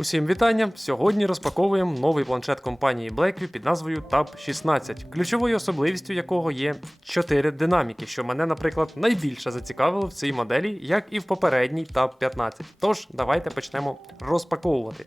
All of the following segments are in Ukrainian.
Усім вітання! Сьогодні розпаковуємо новий планшет компанії Blackview під назвою Tab 16, ключовою особливістю якого є 4 динаміки, що мене, наприклад, найбільше зацікавило в цій моделі, як і в попередній Tab 15. Тож, давайте почнемо розпаковувати.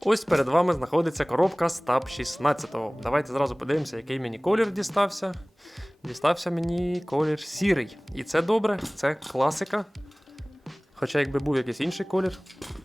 Ось перед вами знаходиться коробка з Tab 16. Давайте зразу подивимося, який мені колір дістався. Дістався мені колір сірий. І це добре, це класика. Хоча якби був якийсь інший колір,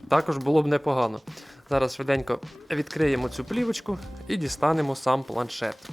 також було б непогано. Зараз швиденько відкриємо цю плівочку і дістанемо сам планшет.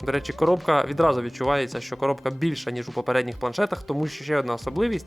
До речі, коробка відразу відчувається, що коробка більша, ніж у попередніх планшетах, тому що ще одна особливість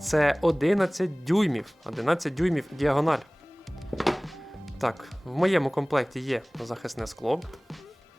це 11 дюймів. 11 дюймів діагональ. Так, в моєму комплекті є захисне скло,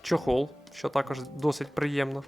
чохол, що також досить приємно.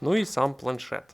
Ну і сам планшет.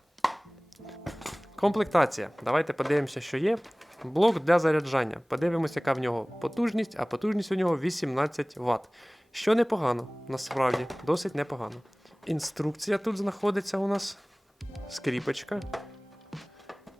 Комплектація. Давайте подивимося, що є. Блок для заряджання. Подивимося, яка в нього потужність, а потужність у нього 18 Вт. Що непогано, насправді, досить непогано. Інструкція тут знаходиться у нас. Скріпочка.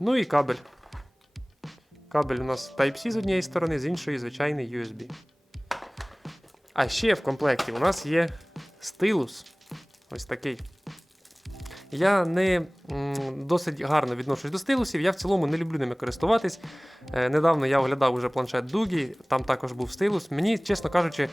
Ну і кабель. Кабель у нас Type-C з однієї сторони, з іншої звичайний USB. А ще в комплекті у нас є стилус. Ось такий. Я не досить гарно відношусь до стилусів, я в цілому не люблю ними користуватись. Е, недавно я оглядав уже планшет Дугі, там також був стилус. Мені, чесно кажучи,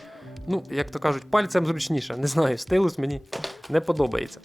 ну, як то кажуть, пальцем зручніше. Не знаю, стилус мені не подобається.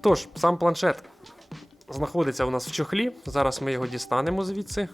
Тож, сам планшет знаходиться у нас в чохлі. Зараз ми його дістанемо звідси.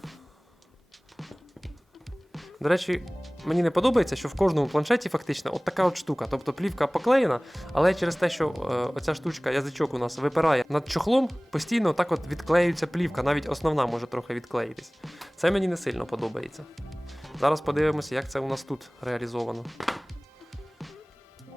До речі, мені не подобається, що в кожному планшеті фактично от така от штука. Тобто плівка поклеєна, але через те, що е, оця штучка, язичок у нас випирає над чохлом, постійно так от відклеюється плівка, навіть основна може трохи відклеїтись. Це мені не сильно подобається. Зараз подивимося, як це у нас тут реалізовано.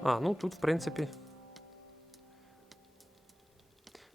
А, ну тут, в принципі.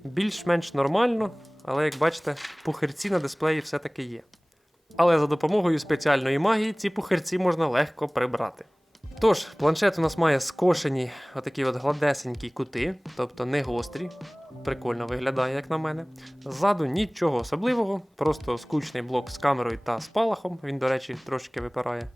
Більш-менш нормально, але як бачите, пухирці на дисплеї все-таки є. Але за допомогою спеціальної магії ці пухирці можна легко прибрати. Тож, планшет у нас має скошені отакі от гладесенькі кути, тобто не гострі. Прикольно виглядає, як на мене. Ззаду нічого особливого, просто скучний блок з камерою та спалахом. Він, до речі, трошки випирає.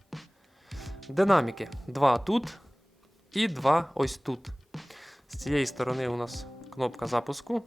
Динаміки. Два тут і два ось тут. З цієї сторони у нас кнопка запуску,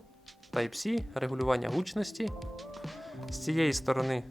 Type-C, регулювання гучності. З цієї сторони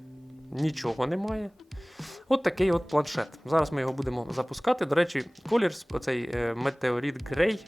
нічого немає. От такий от планшет. Зараз ми його будемо запускати. До речі, колір, оцей е, Meteorite Grey,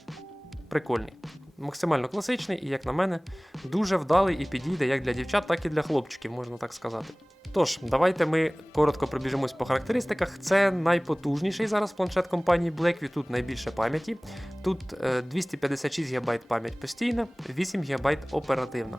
прикольний. Максимально класичний і, як на мене, дуже вдалий і підійде як для дівчат, так і для хлопчиків, можна так сказати. Тож, давайте ми коротко пробіжимось по характеристиках. Це найпотужніший зараз планшет компанії Blackview, тут найбільше пам'яті. Тут е, 256 ГБ пам'ять постійна, 8 ГБ оперативна.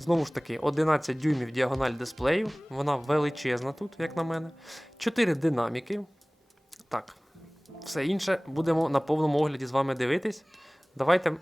Знову ж таки, 11 дюймів діагональ дисплею, вона величезна тут, як на мене. 4 динаміки. Так, все інше будемо на повному огляді з вами дивитись. Давайте,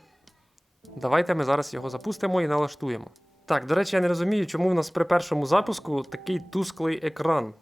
давайте ми зараз його запустимо і налаштуємо. Так, до речі, я не розумію, чому в нас при першому запуску такий тусклий екран.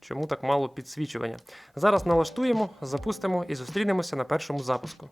Чому так мало підсвічування? Зараз налаштуємо, запустимо і зустрінемося на першому запуску.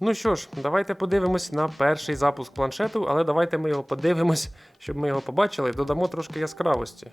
Ну що ж, давайте подивимось на перший запуск планшету, але давайте ми його подивимось, щоб ми його побачили, додамо трошки яскравості.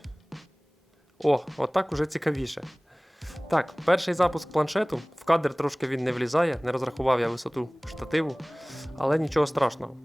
О, отак уже цікавіше. Так, перший запуск планшету. В кадр трошки він не влізає, не розрахував я висоту штативу, але нічого страшного.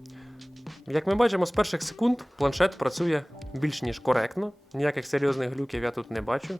Як ми бачимо, з перших секунд планшет працює більш ніж коректно, ніяких серйозних глюків я тут не бачу.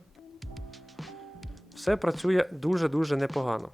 Все працює дуже-дуже непогано.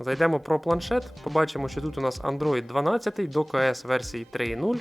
Зайдемо про планшет, побачимо, що тут у нас Android 12 до КС версії 3.0.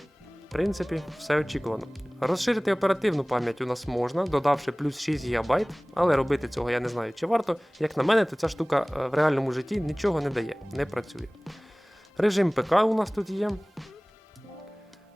В принципі, все очікувано. Розширити оперативну пам'ять у нас можна, додавши плюс 6 ГБ, але робити цього я не знаю, чи варто. Як на мене, то ця штука е, в реальному житті нічого не дає, не працює. Режим ПК у нас тут є.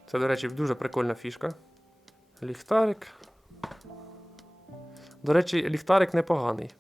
Це, до речі, дуже прикольна фішка. Ліхтарик. До речі, ліхтарик непоганий.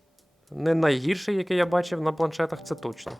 Не найгірший, який я бачив на планшетах, це точно.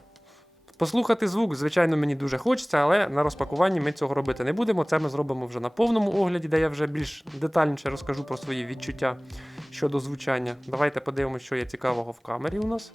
Послухати звук, звичайно, мені дуже хочеться, але на розпакуванні ми цього робити не будемо. Це ми зробимо вже на повному огляді, де я вже більш детальніше розкажу про свої відчуття щодо звучання. Давайте подивимося, що є цікавого в камері у нас.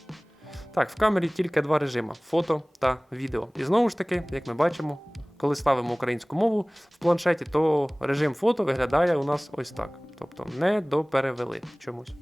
Так, в камері тільки два режими: фото та відео. І знову ж таки, як ми бачимо, коли ставимо українську мову в планшеті, то режим фото виглядає у нас ось так. Тобто не доперевели чомусь.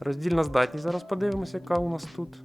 Роздільна здатність, зараз подивимося, яка у нас тут.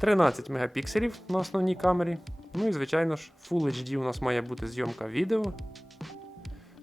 13 мегапікселів на основній камері. Ну і, звичайно ж, Full HD у нас має бути зйомка відео.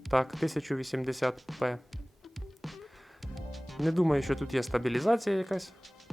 Так, 1080p. Не думаю, що тут є стабілізація якась.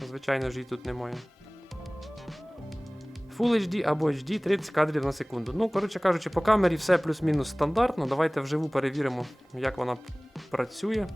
Звичайно ж, її тут немає. Full HD або HD 30 кадрів на секунду. Ну, коротше кажучи, по камері все плюс-мінус стандартно. Давайте вживу перевіримо, як вона працює.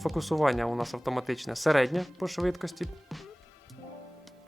Фокусування у нас автоматичне середнє по швидкості.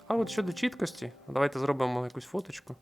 А от щодо чіткості, давайте зробимо якусь фоточку.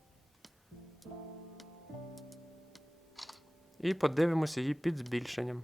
І подивимося її під збільшенням.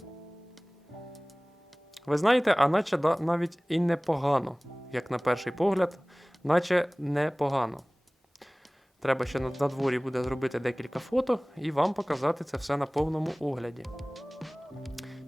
Ви знаєте, а наче навіть і непогано, як на перший погляд, наче непогано. Треба ще на дворі буде зробити декілька фото і вам показати це все на повному огляді.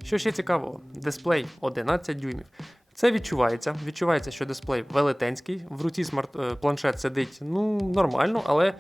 Що ще цікавого, дисплей 11 дюймів. Це відчувається. Відчувається, що дисплей велетенський. В руці смарт е, сидить ну, нормально, але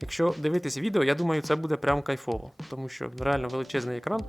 якщо дивитись відео, я думаю, це буде прям кайфово, тому що реально величезний екран.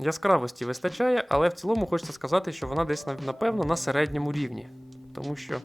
Яскравості вистачає, але в цілому хочеться сказати, що вона десь напевно на середньому рівні. Тому що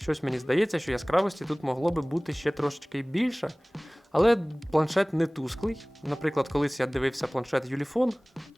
щось мені здається, що яскравості тут могло би бути ще трошечки більше. Але планшет не тусклий. Наприклад, колись я дивився планшет Юліфон,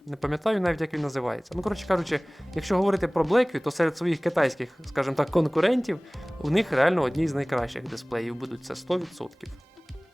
не пам'ятаю навіть, як він називається. Ну, коротше кажучи, якщо говорити про Blackview, то серед своїх китайських, скажімо так, конкурентів, у них реально одні з найкращих дисплеїв будуть це 100%.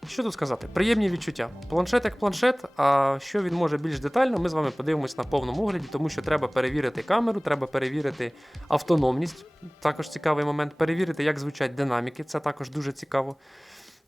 Що тут сказати? Приємні відчуття. Планшет як планшет, а що він може більш детально, ми з вами подивимось на повному огляді, тому що треба перевірити камеру, треба перевірити автономність, також цікавий момент, перевірити, як звучать динаміки, це також дуже цікаво.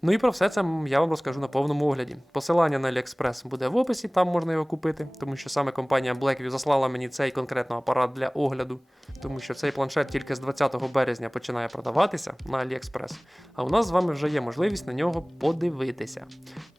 Ну і про все це я вам розкажу на повному огляді. Посилання на AliExpress буде в описі, там можна його купити, тому що саме компанія Blackview заслала мені цей конкретно апарат для огляду, тому що цей планшет тільки з 20 березня починає продаватися на AliExpress, а у нас з вами вже є можливість на нього подивитися.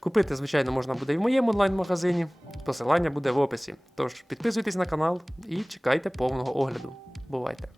Купити, звичайно, можна буде і в моєму онлайн-магазині, посилання буде в описі. Тож підписуйтесь на канал і чекайте повного огляду. Бувайте!